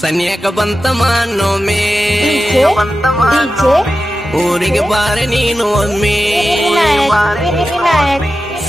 ಸನ್ಯಾಕ ಬಂತ ಮಾನೊಮ್ಮೆ. ಡಿಜೆ ಊರಿಗೆ ಬಾರೆ ನೀನು ಒಮ್ಮೆ.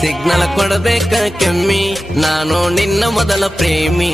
ಸಿಗ್ನಲ್ ಕೊಡಬೇಕ ಕೆಮ್ಮಿ. ನಾನು ನಿನ್ನ ಮೊದಲ ಪ್ರೇಮಿ.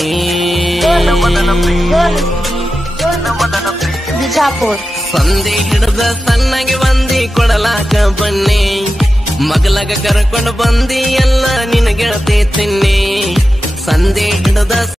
ಬಿಜಾಪುರ್. ಸಂಧಿ ಹಿಡ್ದ ಸಣ್ಣಗೆ ಬಂದಿ ಕೊಡಲಾಕ ಬನ್ನಿ. ಮಗಲಾಗ ಕರ್ಕೊಂಡು ಬಂದಿ ಎಲ್ಲ ನಿನ್ನ ಗೆಳತಿ ತಿನ್ನಿ. ಸಂಧಿ